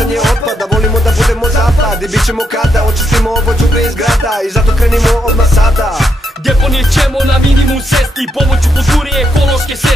bacanje otpada Volimo da budemo zapad i bit ćemo kada Očistimo ovo džubre iz grada i zato krenimo odmah sada. Deponije ćemo na minimum sesti Pomoću kulturi ekološke se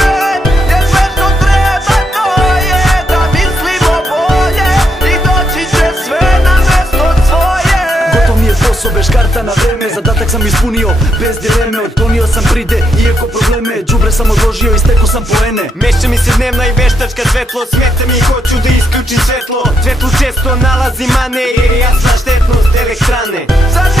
posao, bez karta na vreme Zadatak sam ispunio, bez dileme Otklonio sam pride, iako probleme Džubre sam odložio i stekao sam poene. Meša mi se dnevna i veštačka svetlo Smeta mi i hoću da isključim svetlo. Svetlo često nalazi mane Jer je jasna štetnost elektrane. Zar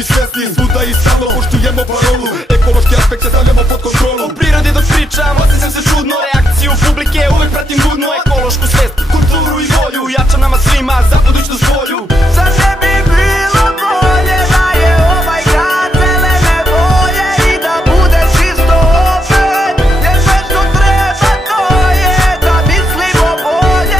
ekološki svesni Svuda i stalno poštujemo parolu. Ekološki aspekt se stavljamo pod kontrolu. U prirodi dok pričam, osjećam se čudno. Reakciju publike uvek pratim budno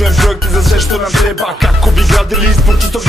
Czułem wzrok, gdy zaseszto nam treba Jak kubi grady list, poczuto